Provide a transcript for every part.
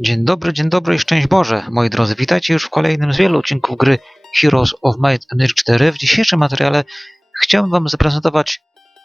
Dzień dobry, dzień dobry i szczęść Boże, moi drodzy. Witajcie już w kolejnym z wielu odcinków gry Heroes of Might and Magic 4. W dzisiejszym materiale chciałbym Wam zaprezentować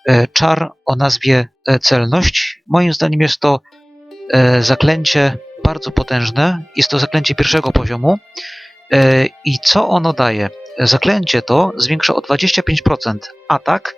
e, czar o nazwie e, Celność. Moim zdaniem jest to e, zaklęcie bardzo potężne. Jest to zaklęcie pierwszego poziomu. I co ono daje? Zaklęcie to zwiększa o 25% atak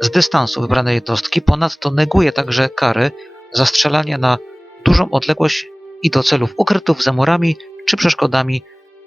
z dystansu wybranej jednostki. Ponadto neguje także kary za strzelanie na dużą odległość i do celów ukrytów za murami czy przeszkodami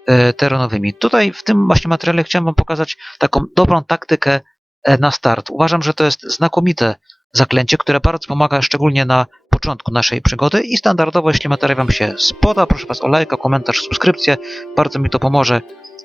e, terenowymi. Tutaj w tym właśnie materiale chciałem Wam pokazać taką dobrą taktykę e, na start. Uważam, że to jest znakomite zaklęcie, które bardzo pomaga szczególnie na początku naszej przygody i standardowo, jeśli materiał Wam się spoda, proszę Was o lajka, komentarz, subskrypcję. Bardzo mi to pomoże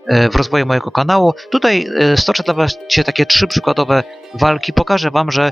e, w rozwoju mojego kanału. Tutaj stoczę dla Was takie trzy przykładowe walki. Pokażę Wam, że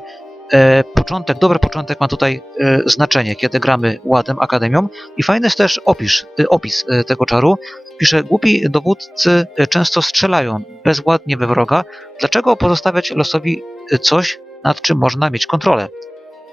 początek, dobry początek ma tutaj e, znaczenie, kiedy gramy ładem, akademią. I fajny jest też opis, e, opis e, tego czaru. Pisze, głupi dowódcy e, często strzelają bezładnie we wroga. Dlaczego pozostawiać losowi e, coś, nad czym można mieć kontrolę?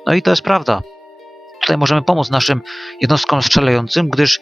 No i to jest prawda. Tutaj możemy pomóc naszym jednostkom strzelającym, gdyż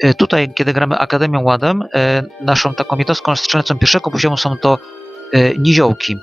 e, tutaj, kiedy gramy Akademią Ładem, e, naszą taką jednostką strzelającą pierwszego poziomu są to e, niziołki.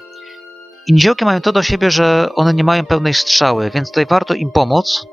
I niziołki mają to do siebie, że one nie mają pełnej strzały, więc tutaj warto im pomóc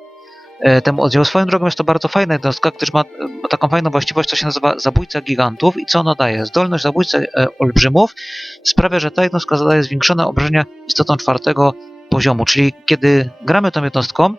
e, temu oddziału. Swoją drogą jest to bardzo fajna jednostka, gdyż ma, taką fajną właściwość, co się nazywa zabójca gigantów. I co ono daje? Zdolność zabójcy e, olbrzymów sprawia, że ta jednostka zadaje zwiększone obrażenia istotom czwartego poziomu. Czyli kiedy gramy tą jednostką,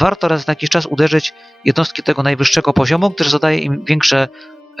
warto raz na jakiś czas uderzyć jednostki tego najwyższego poziomu, gdyż zadaje im większe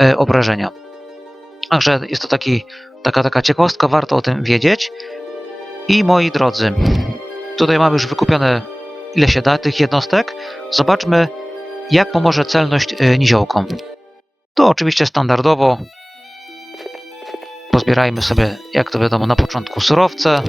e, obrażenia. Także jest to taki, taka, taka ciekawostka, warto o tym wiedzieć. I moi drodzy, tutaj mamy już wykupione ile się da tych jednostek. Zobaczmy, jak pomoże celność e, niziołkom. To oczywiście standardowo. Pozbierajmy sobie, jak to wiadomo, na początku surowce.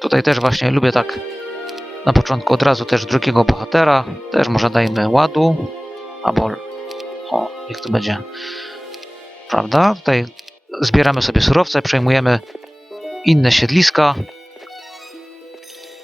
Tutaj też właśnie lubię tak na początku od razu też drugiego bohatera. Też może dajmy ładu. Albo, o, niech to będzie, prawda? Tutaj zbieramy sobie surowce, przejmujemy inne siedliska,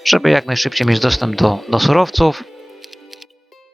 żeby jak najszybciej mieć dostęp do, do surowców.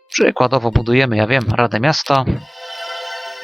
Przykładowo budujemy, ja wiem, Radę Miasta,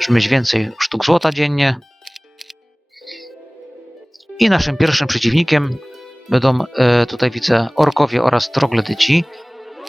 żeby mieć więcej sztuk złota dziennie. I naszym pierwszym przeciwnikiem będą e, tutaj widzę orkowie oraz troglodyci.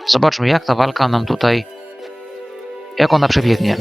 Zobaczmy jak ta walka nam tutaj, jak ona przebiegnie.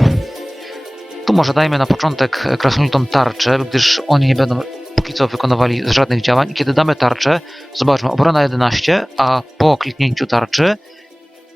Tu może dajmy na początek krasnoludom tarczę, gdyż oni nie będą póki co wykonywali żadnych działań. I kiedy damy tarczę, zobaczmy, obrona 11, a po kliknięciu tarczy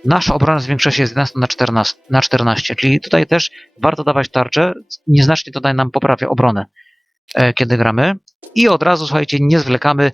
nasza obrona zwiększa się z 11 na 14, na 14. Czyli tutaj też warto dawać tarczę. Nieznacznie to daje nam poprawia obronę, e, kiedy gramy. I od razu, słuchajcie, nie zwlekamy.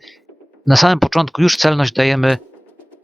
Na samym początku już celność dajemy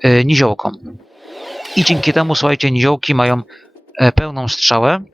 e, niziołkom. I dzięki temu, słuchajcie, niziołki mają e, pełną strzałę.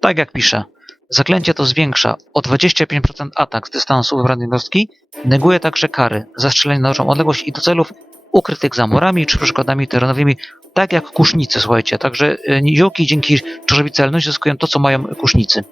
Tak jak pisze, zaklęcie to zwiększa o 25% atak z dystansu wybranej jednostki, neguje także kary za strzelanie na dużą odległość i do celów ukrytych za murami czy przeszkodami terenowymi, tak jak kusznicy, słuchajcie. Także e, niziołki dzięki czarzowi zyskują to, co mają kusznicy.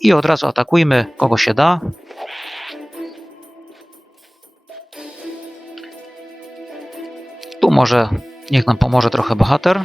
I od razu atakujmy kogo się da. Tu może niech nam pomoże trochę bohater.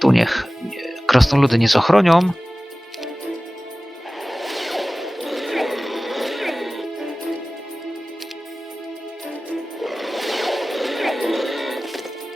Tu niech krasnoludy nieco chronią.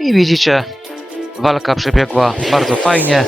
I widzicie, walka przebiegła bardzo fajnie.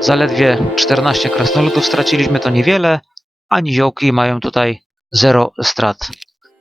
Zaledwie 14 krasnoludów straciliśmy, to niewiele, a niziołki mają tutaj 0 strat.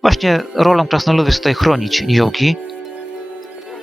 Właśnie rolą krasnoludów jest tutaj chronić niziołki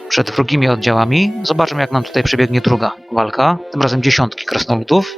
przed wrogimi oddziałami. Zobaczmy, jak nam tutaj przebiegnie druga walka. Tym razem dziesiątki krasnoludów.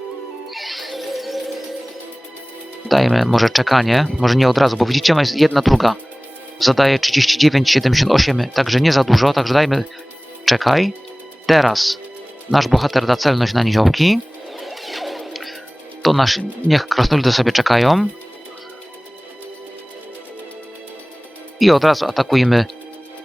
Dajmy może czekanie, może nie od razu, bo widzicie, jest jedna druga. Zadaje 39,78, także nie za dużo, także dajmy czekaj. Teraz nasz bohater da celność na niziołki. To nasz, niech krasnoludy sobie czekają. I od razu atakujemy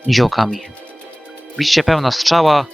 niziołkami. Widzicie, pełna strzała.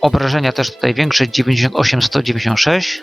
Obrażenia też tutaj większe, 98, 196.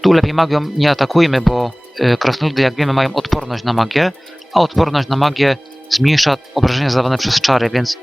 Tu lepiej magią nie atakujmy, bo y, krasnoludy, jak wiemy, mają odporność na magię, a odporność na magię zmniejsza obrażenia zadawane przez czary, więc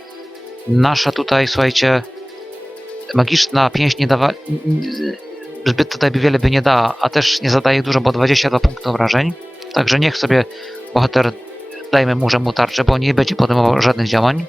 nasza tutaj, słuchajcie, magiczna pięść nie dawa... zbyt tutaj wiele by nie dała, a też nie zadaje dużo, bo 22 punkty obrażeń. Także niech sobie bohater, dajmy mu, że mu tarczę, bo nie będzie podejmował żadnych działań.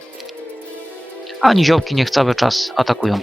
A niziołki niech cały czas atakują.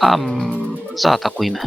A mm, zaatakujmy.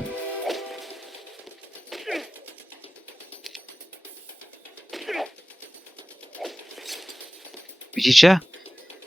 Widzicie?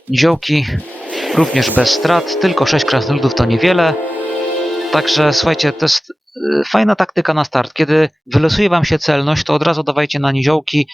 Niziołki również bez strat, tylko 6 krasnoludów to niewiele. Także słuchajcie, to jest y, fajna taktyka na start. Kiedy wylosuje wam się celność, to od razu dawajcie na niziołki.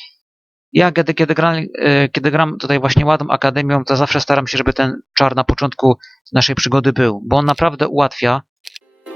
Ja kiedy, kiedy, gram, y, kiedy gram tutaj właśnie Ładną Akademią, to zawsze staram się, żeby ten czar na początku naszej przygody był, bo on naprawdę ułatwia,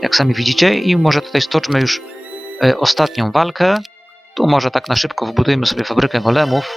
jak sami widzicie, i może tutaj stoczmy już y, ostatnią walkę. Tu może tak na szybko wbudujmy sobie fabrykę golemów,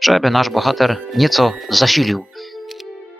żeby nasz bohater nieco zasilił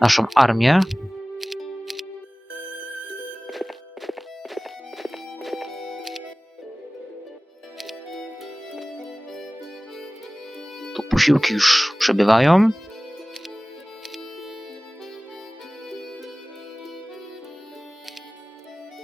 naszą armię. Posiłki już przebywają.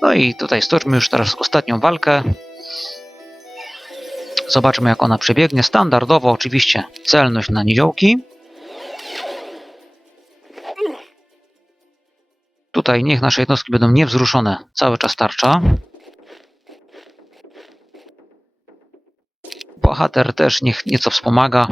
No i tutaj stoczmy już teraz ostatnią walkę. Zobaczmy jak ona przebiegnie. Standardowo oczywiście celność na niziołki. Tutaj niech nasze jednostki będą niewzruszone cały czas tarcza. Bohater też niech nieco wspomaga.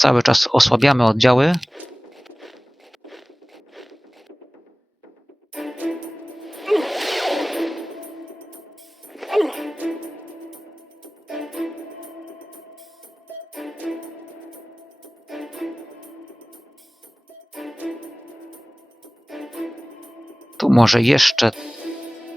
Cały czas osłabiamy oddziały. Tu może jeszcze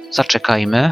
zaczekajmy.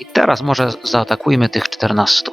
I teraz może zaatakujmy tych 14.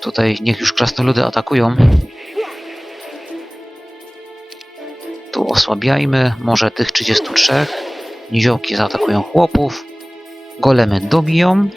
Tutaj niech już krasnoludy atakują. Tu osłabiajmy może tych 33. Niziołki zaatakują chłopów. Golemy dobiją.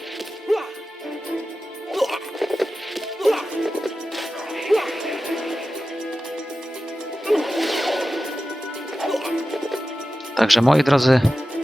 Także moi drodzy,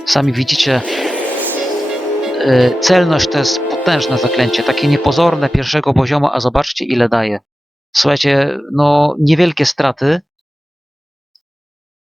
sami widzicie, yy, celność to jest potężne zaklęcie, takie niepozorne pierwszego poziomu, a zobaczcie ile daje. Słuchajcie, no niewielkie straty,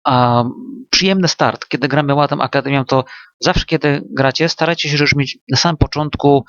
a przyjemny start. Kiedy gramy Ładem Akademią, to zawsze kiedy gracie, starajcie się już mieć na samym początku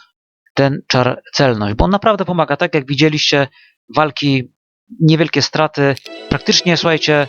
ten czar celność, bo on naprawdę pomaga. Tak jak widzieliście, walki, niewielkie straty, praktycznie, słuchajcie,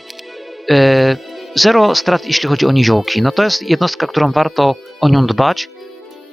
yy, zero strat, jeśli chodzi o niziołki. No to jest jednostka, którą warto o nią dbać.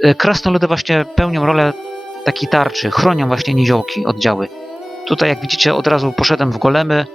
Yy, krasnoludy właśnie pełnią rolę takiej tarczy, chronią właśnie niziołki, oddziały. Tutaj, jak widzicie, od razu poszedłem w golemy,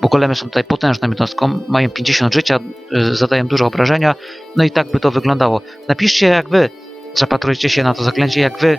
bo golemy są tutaj potężną jednostką, mają 50 życia, yy, zadają dużo obrażenia, no i tak by to wyglądało. Napiszcie, jak wy zapatrujecie się na to zaklęcie, jak wy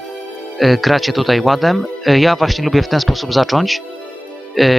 yy, gracie tutaj ładem. Ja właśnie lubię w ten sposób zacząć.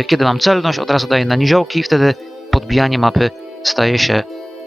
Kiedy mam celność, od razu daję na niziołki wtedy podbijanie mapy staje się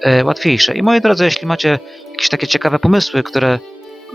yy, łatwiejsze. I moi drodzy, jeśli macie jakieś takie ciekawe pomysły, które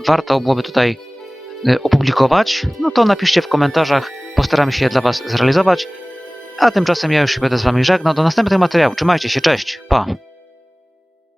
warto byłoby tutaj yy, opublikować, no to napiszcie w komentarzach, postaram się je dla Was zrealizować. A tymczasem ja już się będę z Wami żegnał. Do następnych materiałów. Trzymajcie się, cześć, pa!